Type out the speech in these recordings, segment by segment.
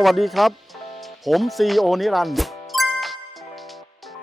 สวัสดีครับ ผมซีโอนิรันด์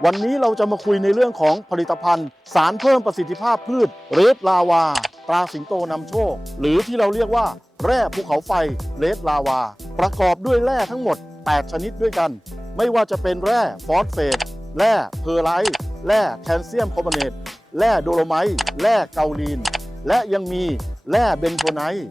วันนี้เราจะมาคุยในเรื่องของผลิตภัณฑ์ สารเพิ่มประสิทธิภาพพืชเรดลาวา ตราสิงโตนำโชค หรือที่เราเรียกว่าแร่ภูเขาไฟเรดลาวา ประกอบด้วยแร่ทั้งหมด 8 ชนิดด้วยกัน ไม่ว่าจะเป็นแร่ฟอสเฟตแร่เพอร์ไลท์แร่แคลเซียมคาร์บอเนตแร่โดโลไมต์แร่เกาลีน และยังมีแร่เบนโทไนท์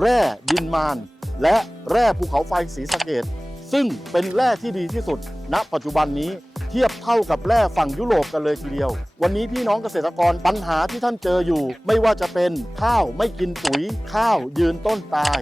แร่ดินมาน และแร่ภูเขาไฟสีสะเกดซึ่งเป็นแร่ที่ดีที่สุด ณ ปัจจุบันนี้เทียบเท่ากับแร่ฝั่งยุโรปกันเลยทีเดียว วันนี้พี่น้องเกษตรกรปัญหาที่ท่านเจออยู่ ไม่ว่าจะเป็นข้าวไม่กินปุ๋ย ข้าวยืนต้นตาย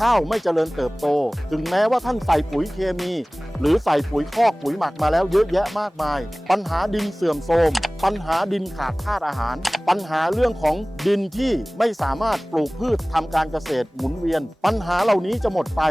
ข้าวไม่เจริญเติบโต ถึงแม้ว่าท่านใส่ปุ๋ยเคมี หรือใส่ปุ๋ยคอกปุ๋ยหมักมาแล้วเยอะแยะมากมาย ปัญหาดินเสื่อมโทรมปัญหาดินขาดธาตุอาหาร ปัญหาเรื่องของดินที่ไม่สามารถปลูกพืชทำการเกษตรหมุนเวียน ปัญหาเหล่านี้จะหมดไป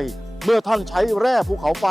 เมื่อท่านใช้แร่ภูเขาไฟ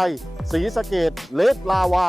สีสะเกตเลดลาวา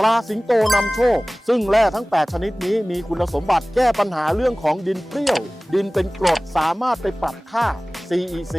ปลาสิงโตนำโชค ซึ่งแร่ทั้ง 8 ชนิดนี้มีคุณสมบัติแก้ปัญหาเรื่องของดินเปรี้ยว ดินเป็นกรดสามารถไปปรับค่า CEC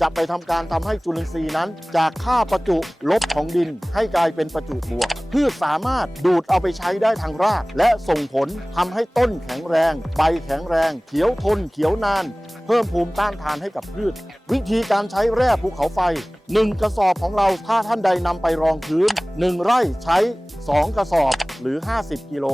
จะไปทำการทำให้จุลินทรีย์นั้น จากค่าประจุลบของดินให้กลายเป็นประจุบวกพืชสามารถดูดเอาไปใช้ได้ทางราก และส่งผลทำให้ต้นแข็งแรง ใบแข็งแรง เขียวทนเขียวนาน เพิ่มภูมิต้านทานให้กับพืช วิธีการใช้แร่ภูเขาไฟ 1 กระสอบของเราถ้าท่านใดนำไปรองพื้น 1 ไร่ใช้ 2 กระสอบหรือ 50 กิโล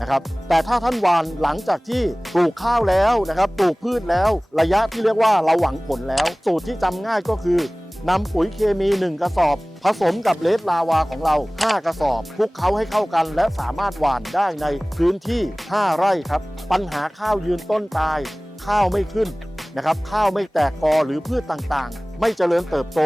นะครับแต่ถ้าท่านหวานหลังจากที่ปลูกข้าวแล้วนะครับปลูกพืชแล้วระยะที่เรียกว่าเราหวังผลแล้ว สูตรที่จำง่ายก็คือนำปุ๋ยเคมี 1 กระสอบ ผสมกับเลดลาวาของเรา 5 กระสอบคลุกเคล้าให้เข้ากัน และสามารถหว่านได้ในพื้นที่ 5 ไร่ครับ ปัญหาข้าวยืนต้นตาย ข้าวไม่ขึ้นนะครับข้าวไม่แตกกอหรือพืชต่างๆ ไม่เจริญเติบโต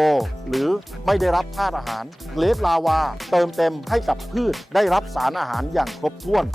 หรือไม่ได้รับธาตุอาหารเลดลาวา เติมเต็มให้กับพืชได้รับสารอาหารอย่างครบถ้วน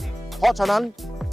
ราะฉะนั้น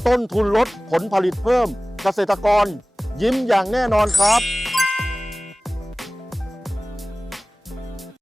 ต้นทุนลดผลผลิตเพิ่มเกษตรกรยิ้มอย่างแน่นอนครับ